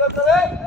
bakalım.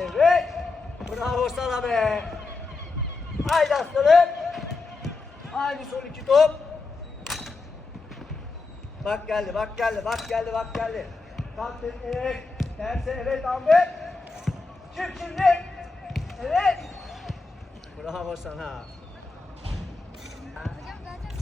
Evet. Bravo sana be. Haydi aslanım. Haydi son iki top. Bak geldi, bak geldi, bak geldi, bak geldi. Kalktın, evet. Terse, evet Ahmet. Çık şimdi. Evet. Bravo sana.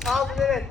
Aldın evet.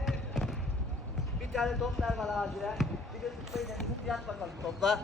Tane top ver bana acilen. Bir de tutmayı tut yat bakalım topla.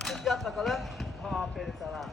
Tut yat bakalım. Aferin sana.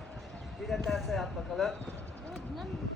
Bir de terse yat bakalım.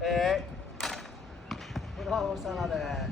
Evet. Bravo sana be.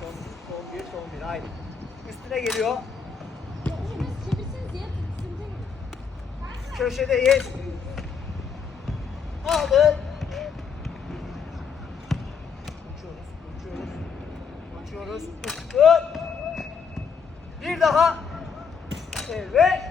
Son, son bir, son bir. Haydi. Üstüne geliyor. Köşedeyiz. Aldın. Uçuyoruz, Uçuyoruz, uçtuk. Bir daha. Evet.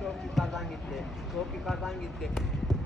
Çok yukarıdan gitti. Çok yukarıdan gitti.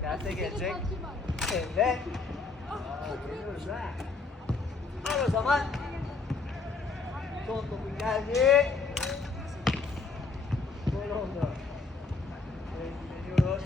Terse gelecek. Evet. Geliyoruz ha. Al o zaman. Son topu geldi. Gol oldu. Evet, geliyoruz.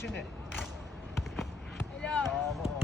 Şimdi. Bravo.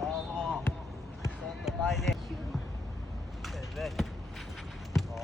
Bravo. Son top haydi. Evet.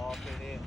Aferin.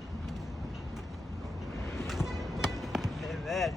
Evet.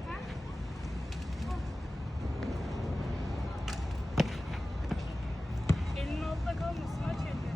Elin altta kalmasın aç elini.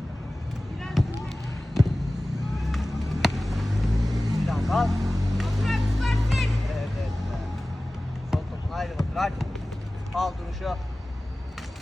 Sinan kal. Bırak tutarsın. Evet. evet. Son top haydi Batur aç. Al duruşu.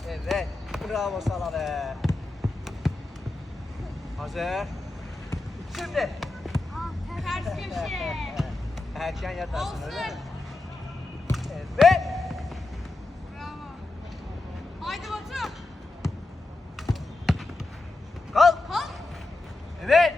Evet. Bravo sana be. Hazır. Şimdi. Ters köşe. Erken yatarsın öyle mi? Evet. Haydi Batu. Kalk. Kalk. Evet.